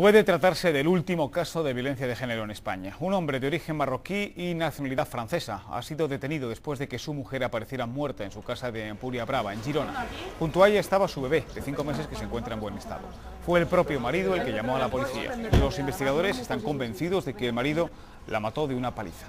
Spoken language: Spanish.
Puede tratarse del último caso de violencia de género en España. Un hombre de origen marroquí y nacionalidad francesa ha sido detenido después de que su mujer apareciera muerta en su casa de Empuria Brava, en Girona. Junto a ella estaba su bebé, de cinco meses, que se encuentra en buen estado. Fue el propio marido el que llamó a la policía. Los investigadores están convencidos de que el marido la mató de una paliza.